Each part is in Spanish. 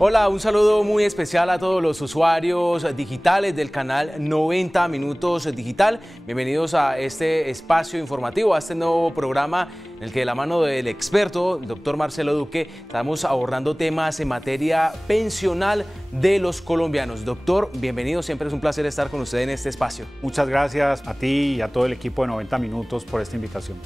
Hola, un saludo muy especial a todos los usuarios digitales del canal 90 Minutos Digital. Bienvenidos a este espacio informativo, a este nuevo programa en el que de la mano del experto, el doctor Marcelo Duque, estamos abordando temas en materia pensional de los colombianos. Doctor, bienvenido, siempre es un placer estar con usted en este espacio. Muchas gracias a ti y a todo el equipo de 90 Minutos por esta invitación.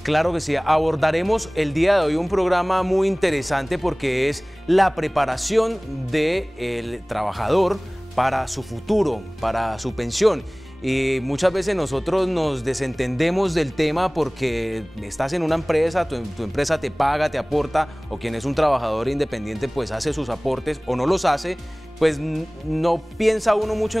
Claro que sí, abordaremos el día de hoy un programa muy interesante porque es la preparación del trabajador para su futuro, para su pensión. Y muchas veces nosotros nos desentendemos del tema porque estás en una empresa, tu, empresa te paga, te aporta, o quien es un trabajador independiente pues hace sus aportes o no los hace, pues no piensa uno mucho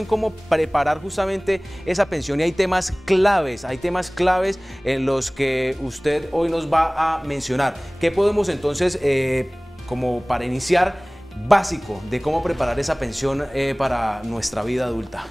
en cómo preparar justamente esa pensión y hay temas claves, hay temas claves en los que usted hoy nos va a mencionar. ¿Qué podemos entonces, eh, como para iniciar, básico de cómo preparar esa pensión eh, para nuestra vida adulta?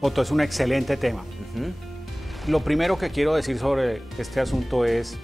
Otto, es un excelente tema. Lo primero que quiero decir sobre este asunto es,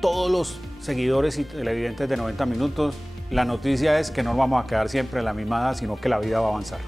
todos los seguidores y televidentes de 90 minutos, la noticia es que no vamos a quedar siempre en la misma edad, sino que la vida va a avanzar.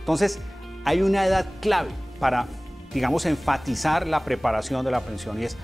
Entonces, hay una edad clave para, digamos, enfatizar la preparación de la pensión y es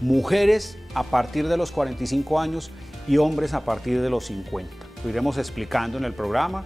mujeres a partir de los 45 años y hombres a partir de los 50. Lo iremos explicando en el programa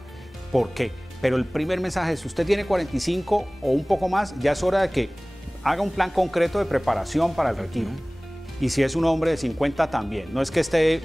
por qué. Pero el primer mensaje es, si usted tiene 45 o un poco más, ya es hora de que haga un plan concreto de preparación para el retiro. Y si es un hombre de 50 también. No es que esté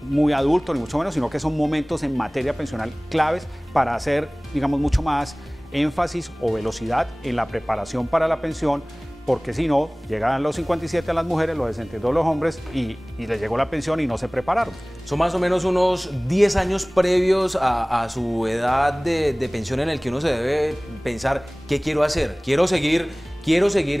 muy adulto, ni mucho menos, sino que son momentos en materia pensional claves para hacer, digamos, mucho más énfasis o velocidad en la preparación para la pensión porque si no, llegan los 57 a las mujeres, los 62 a los hombres y, y les llegó la pensión y no se prepararon. Son más o menos unos 10 años previos a, su edad de, pensión en el que uno se debe pensar, ¿qué quiero hacer? ¿Quiero seguir, quiero seguir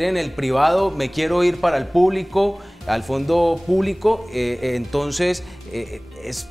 en el privado? ¿Me quiero ir para el público, al fondo público? Eh, eh, entonces, eh, es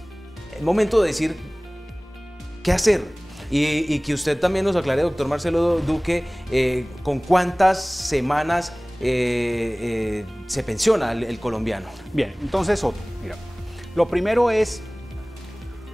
el momento de decir, ¿qué hacer? Y, que usted también nos aclare, doctor Marcelo Duque, eh, con cuántas semanas eh, eh, se pensiona el, colombiano. Bien, entonces otro, mira, lo primero es,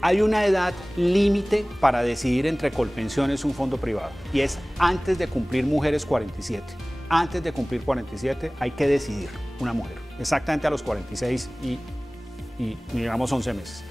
hay una edad límite para decidir entre colpensiones un fondo privado y es antes de cumplir mujeres 47. Antes de cumplir 47 hay que decidir una mujer, exactamente a los 46 y, y digamos 11 meses.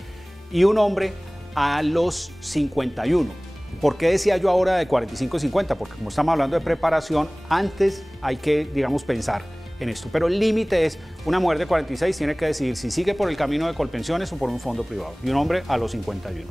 Y un hombre a los 51 ¿Por qué decía yo ahora de 45-50? Porque como estamos hablando de preparación, antes hay que, digamos, pensar en esto. Pero el límite es, una mujer de 46 tiene que decidir si sigue por el camino de colpensiones o por un fondo privado. Y un hombre a los 51.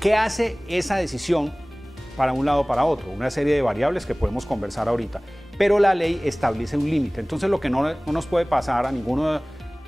¿Qué hace esa decisión para un lado o para otro? Una serie de variables que podemos conversar ahorita. Pero la ley establece un límite. Entonces lo que no, no nos puede pasar a ninguno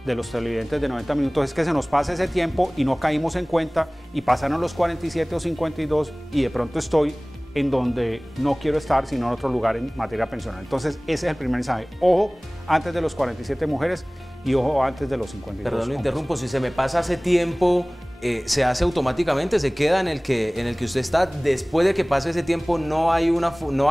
de los televidentes de 90 minutos es que se nos pasa ese tiempo y no caímos en cuenta y pasaron los 47 o 52 y de pronto estoy en donde no quiero estar, sino en otro lugar en materia pensional. Entonces, ese es el primer mensaje. Ojo antes de los 47 mujeres y ojo antes de los 52. Perdón, lo interrumpo. Si se me pasa ese tiempo, eh, se hace automáticamente, se queda en el que en el que usted está. Después de que pase ese tiempo, no hay una, no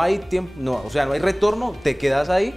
hay tiempo, no, o sea, no hay retorno. Te quedas ahí.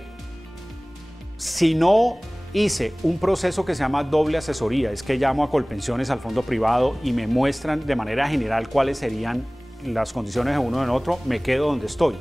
Si no hice un proceso que se llama doble asesoría, es que llamo a Colpensiones al fondo privado y me muestran de manera general cuáles serían las condiciones de uno en otro, me quedo donde estoy.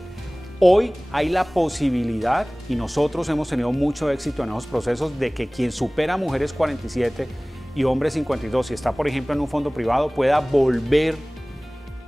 Hoy hay la posibilidad, y nosotros hemos tenido mucho éxito en esos procesos, de que quien supera mujeres 47 y hombres 52, si está por ejemplo en un fondo privado, pueda volver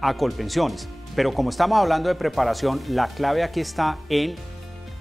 a Colpensiones. Pero como estamos hablando de preparación, la clave aquí está en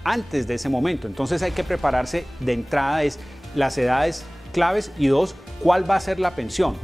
antes de ese momento. Entonces hay que prepararse de entrada, es las edades claves y dos, cuál va a ser la pensión.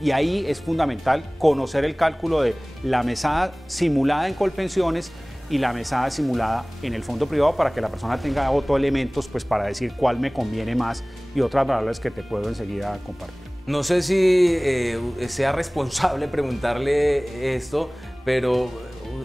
Y ahí es fundamental conocer el cálculo de la mesada simulada en Colpensiones y la mesada simulada en el fondo privado para que la persona tenga otros elementos pues para decir cuál me conviene más y otras variables que te puedo enseguida compartir. No sé si eh, sea responsable preguntarle esto, pero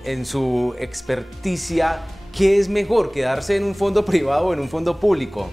en su experticia ¿qué es mejor, quedarse en un fondo privado o en un fondo público?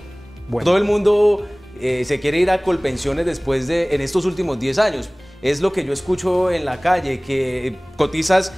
Todo el mundo eh, se quiere ir a colpensiones después de, en estos últimos 10 años. Es lo que yo escucho en la calle, que cotizas,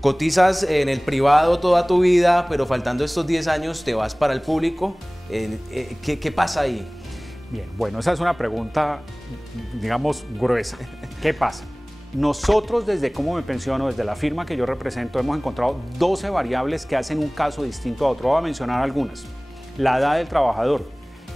cotizas en el privado toda tu vida, pero faltando estos 10 años te vas para el público. Eh, ¿qué, ¿Qué pasa ahí? Bien, bueno, esa es una pregunta, digamos, gruesa. ¿Qué pasa? Nosotros desde Cómo me pensiono, desde la firma que yo represento, hemos encontrado 12 variables que hacen un caso distinto a otro. Voy a mencionar algunas. La edad del trabajador,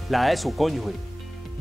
la edad de su cónyuge,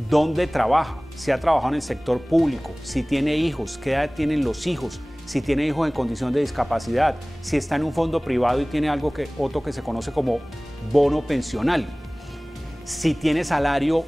dónde trabaja, si ha trabajado en el sector público, si tiene hijos, qué edad tienen los hijos, si tiene hijos en condición de discapacidad, si está en un fondo privado y tiene algo que otro que se conoce como bono pensional, si tiene salario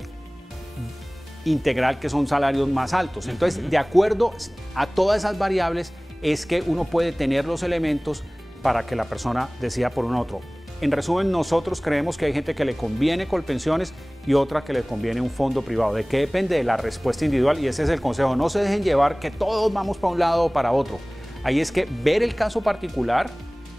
integral que son salarios más altos. Entonces, de acuerdo a todas esas variables es que uno puede tener los elementos para que la persona decida por uno u otro. En resumen, nosotros creemos que hay gente que le conviene Colpensiones y otra que le conviene un fondo privado. ¿De qué depende? De la respuesta individual y ese es el consejo. No se dejen llevar que todos vamos para un lado o para otro. Ahí es que ver el caso particular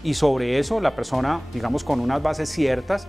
y sobre eso la persona, digamos, con unas bases ciertas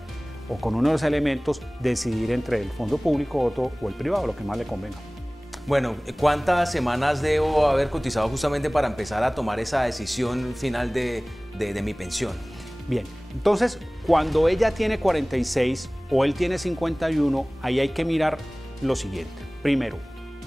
o con uno de los elementos, decidir entre el fondo público otro, o el privado, lo que más le convenga. Bueno, ¿cuántas semanas debo haber cotizado justamente para empezar a tomar esa decisión final de, de mi pensión? Bien, entonces cuando ella tiene 46 o él tiene 51, ahí hay que mirar lo siguiente. Primero,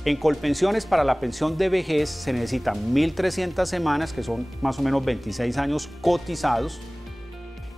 en Colpensiones para la pensión de vejez se necesitan 1.300 semanas, que son más o menos 26 años cotizados,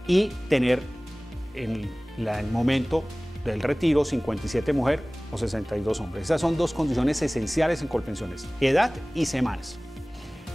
y tener en el momento del retiro 57 mujeres o 62 hombres. Esas son dos condiciones esenciales en Colpensiones, edad y semanas.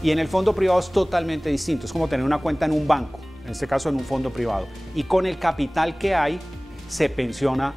Y en el fondo privado es totalmente distinto, es como tener una cuenta en un banco en este caso en un fondo privado. Y con el capital que hay, se pensiona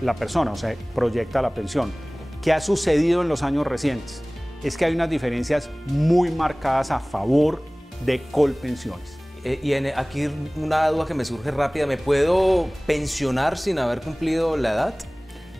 la persona, o sea, proyecta la pensión. ¿Qué ha sucedido en los años recientes? Es que hay unas diferencias muy marcadas a favor de Colpensiones. Eh, y aquí una duda que me surge rápida, ¿me puedo pensionar sin haber cumplido la edad?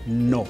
No.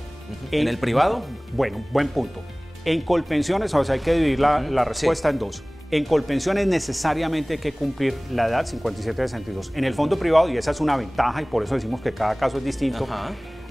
¿En, el privado? Bueno, buen punto. En Colpensiones, o sea, hay que dividir la, respuesta en dos. En Colpensiones necesariamente hay que cumplir la edad 57-62. En el fondo privado, y esa es una ventaja y por eso decimos que cada caso es distinto,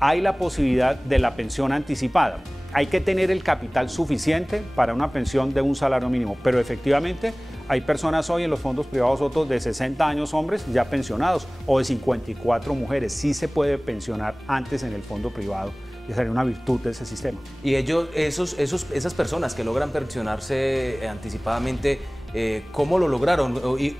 hay la posibilidad de la pensión anticipada. Hay que tener el capital suficiente para una pensión de un salario mínimo, pero efectivamente hay personas hoy en los fondos privados otros de 60 años hombres ya pensionados o de 54 mujeres. Sí se puede pensionar antes en el fondo privado y sería una virtud de ese sistema. Y ellos, esos, esos, esas personas que logran pensionarse anticipadamente, eh, ¿cómo lo lograron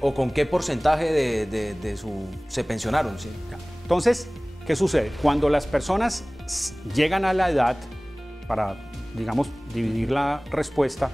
o, con qué porcentaje de, su, se pensionaron? ¿sí? Entonces, ¿qué sucede? Cuando las personas llegan a la edad, para, digamos, dividir la respuesta,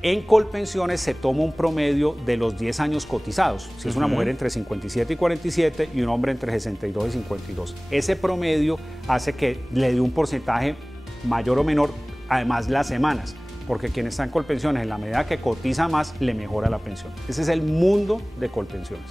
en Colpensiones se toma un promedio de los 10 años cotizados. Si es una mujer entre 57 y 47 y un hombre entre 62 y 52. Ese promedio hace que le dé un porcentaje mayor o menor, además las semanas, porque quien está en Colpensiones, en la medida que cotiza más, le mejora la pensión. Ese es el mundo de Colpensiones.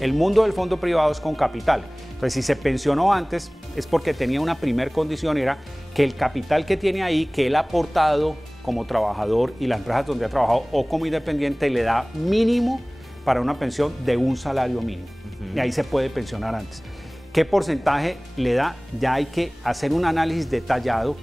El mundo del fondo privado es con capital. Entonces, si se pensionó antes, es porque tenía una primer condición, era que el capital que tiene ahí, que él ha aportado como trabajador y la empresa donde ha trabajado o como independiente le da mínimo para una pensión de un salario mínimo. Y ahí se puede pensionar antes. ¿Qué porcentaje le da? Ya hay que hacer un análisis detallado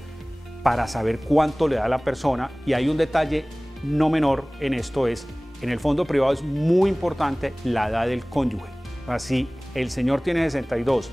para saber cuánto le da a la persona y hay un detalle no menor en esto es, en el fondo privado es muy importante la edad del cónyuge. Así, el señor tiene 62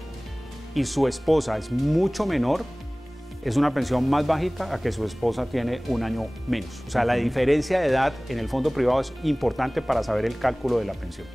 y su esposa es mucho menor, es una pensión más bajita a que su esposa tiene un año menos. O sea, la diferencia de edad en el fondo privado es importante para saber el cálculo de la pensión.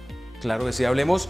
Claro que sí, hablemos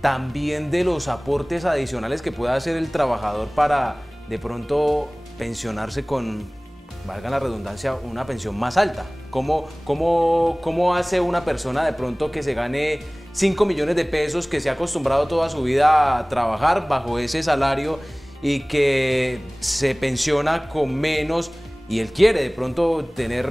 también de los aportes adicionales que pueda hacer el trabajador para de pronto pensionarse con, valga la redundancia, una pensión más alta. ¿Cómo, cómo, cómo hace una persona de pronto que se gane 5 millones de pesos, que se ha acostumbrado toda su vida a trabajar bajo ese salario y que se pensiona con menos y él quiere de pronto tener,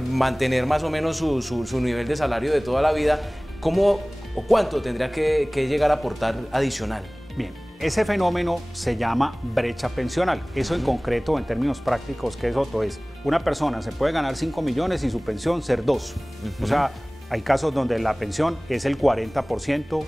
mantener más o menos su, su, nivel de salario de toda la vida, ¿cómo o cuánto tendría que, llegar a aportar adicional? Bien, ese fenómeno se llama brecha pensional. Eso en concreto, en términos prácticos, ¿qué es otro? Es una persona se puede ganar 5 millones y su pensión ser 2. O sea, hay casos donde la pensión es el 40%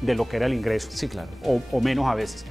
de lo que era el ingreso. Sí, claro. O, o menos a veces.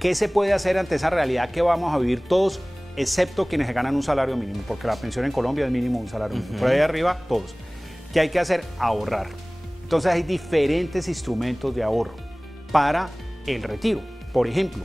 ¿Qué se puede hacer ante esa realidad que vamos a vivir todos, excepto quienes ganan un salario mínimo? Porque la pensión en Colombia es mínimo un salario mínimo. Por ahí arriba, todos. ¿Qué hay que hacer? Ahorrar. Entonces hay diferentes instrumentos de ahorro para el retiro. Por ejemplo,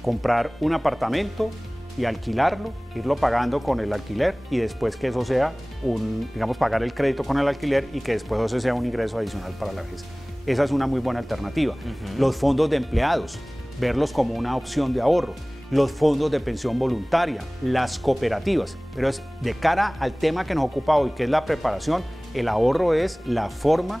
comprar un apartamento y alquilarlo, irlo pagando con el alquiler y después que eso sea un, digamos, pagar el crédito con el alquiler y que después eso sea un ingreso adicional para la vejez. Esa es una muy buena alternativa. Los fondos de empleados, verlos como una opción de ahorro. Los fondos de pensión voluntaria, las cooperativas. Pero es de cara al tema que nos ocupa hoy, que es la preparación, el ahorro es la forma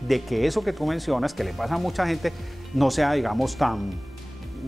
de que eso que tú mencionas, que le pasa a mucha gente, no sea, digamos, tan,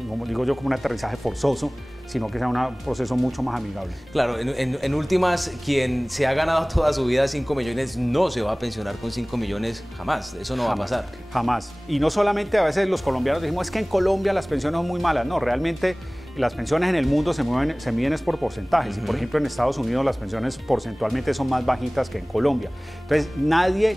como digo yo, como un aterrizaje forzoso, sino que sea un proceso mucho más amigable. Claro, en, últimas, quien se ha ganado toda su vida 5 millones no se va a pensionar con 5 millones jamás, eso no va a pasar. Jamás. Y no solamente a veces los colombianos decimos, es que en Colombia las pensiones son muy malas, no, realmente las pensiones en el mundo se, mueven, se miden por porcentajes. Y por ejemplo en Estados Unidos las pensiones porcentualmente son más bajitas que en Colombia. Entonces nadie,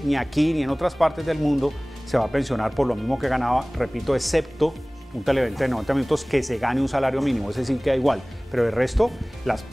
ni aquí ni en otras partes del mundo, se va a pensionar por lo mismo que ganaba, repito, excepto un televente de 90 minutos que se gane un salario mínimo, ese sí queda igual, pero el resto, las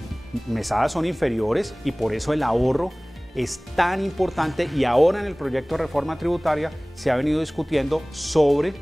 mesadas son inferiores y por eso el ahorro es tan importante y ahora en el proyecto de reforma tributaria se ha venido discutiendo sobre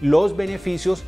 los beneficios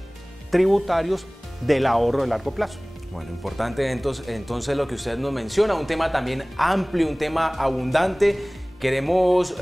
tributarios del ahorro de largo plazo. Bueno, importante entonces, entonces lo que usted nos menciona, un tema también amplio, un tema abundante. Queremos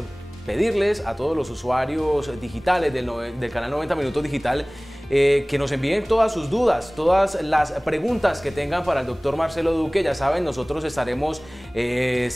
pedirles a todos los usuarios digitales del canal 90 Minutos Digital eh, que nos envíen todas sus dudas, todas las preguntas que tengan para el doctor Marcelo Duque. Ya saben, nosotros estaremos eh,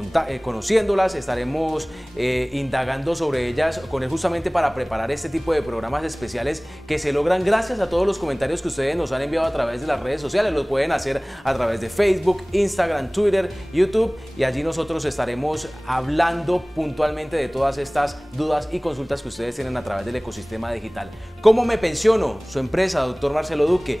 eh, conociéndolas, estaremos indagando sobre ellas con él justamente para preparar este tipo de programas especiales que se logran gracias a todos los comentarios que ustedes nos han enviado a través de las redes sociales. Lo pueden hacer a través de Facebook, Instagram, Twitter, YouTube y allí nosotros estaremos hablando puntualmente de todas estas dudas y consultas que ustedes tienen a través del ecosistema digital. ¿Cómo me pensó? su empresa, doctor Marcelo Duque,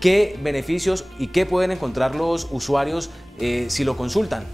qué beneficios y qué pueden encontrar los usuarios eh, si lo consultan.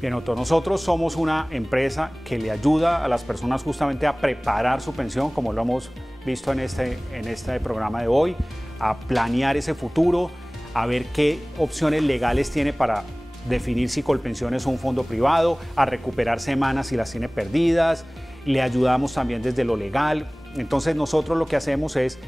Bien, doctor, nosotros somos una empresa que le ayuda a las personas justamente a preparar su pensión, como lo hemos visto en este, en este programa de hoy, a planear ese futuro, a ver qué opciones legales tiene para definir si Colpensión es un fondo privado, a recuperar semanas si las tiene perdidas, le ayudamos también desde lo legal. Entonces nosotros lo que hacemos es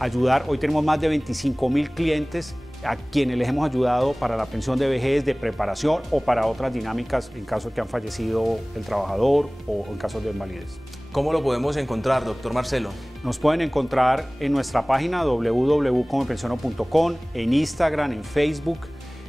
ayudar. Hoy tenemos más de 25 mil clientes a quienes les hemos ayudado para la pensión de vejez, de preparación o para otras dinámicas en caso de que han fallecido el trabajador o en casos de invalidez. ¿Cómo lo podemos encontrar, doctor Marcelo? Nos pueden encontrar en nuestra página www.comepensiono.com, en Instagram, en Facebook.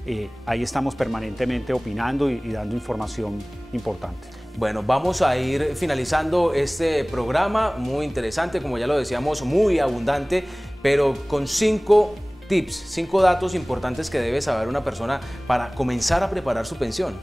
Eh, ahí estamos permanentemente opinando y dando información importante. Bueno, vamos a ir finalizando este programa muy interesante, como ya lo decíamos, muy abundante, pero con cinco tips, cinco datos importantes que debe saber una persona para comenzar a preparar su pensión.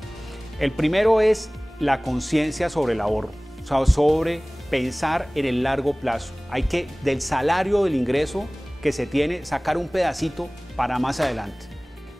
El primero es la conciencia sobre el ahorro, o sea, sobre pensar en el largo plazo. Hay que del salario del ingreso que se tiene sacar un pedacito para más adelante.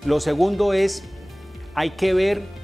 Lo segundo es hay que ver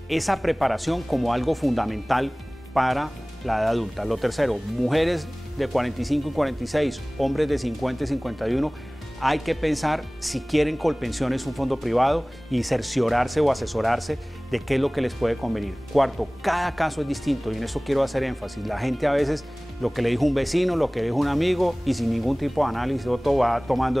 esa preparación como algo fundamental para la edad adulta. Lo tercero, mujeres de 45 y 46, hombres de 50 y 51, hay que pensar si quieren Colpensiones un fondo privado y cerciorarse o asesorarse de qué es lo que les puede convenir. Cuarto, cada caso es distinto y en eso quiero hacer énfasis. La gente a veces lo que le dijo un vecino, lo que le dijo un amigo y sin ningún tipo de análisis otro va tomando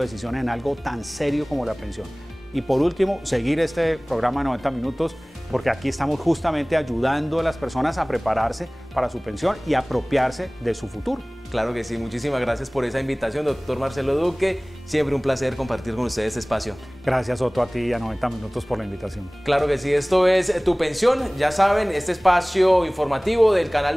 decisiones en algo tan serio como la pensión. Y por último, seguir este programa de 90 minutos porque aquí estamos justamente ayudando a las personas a prepararse para su pensión y apropiarse de su futuro. Claro que sí, muchísimas gracias por esa invitación, doctor Marcelo Duque. Siempre un placer compartir con ustedes este espacio. Gracias, Otto, a ti y a 90 minutos por la invitación. Claro que sí, esto es Tu Pensión. Ya saben, este espacio informativo del canal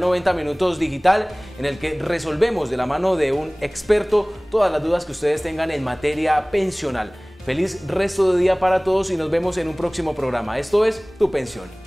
90 Minutos Digital, en el que resolvemos de la mano de un experto todas las dudas que ustedes tengan en materia pensional. Feliz resto de día para todos y nos vemos en un próximo programa. Esto es Tu Pensión.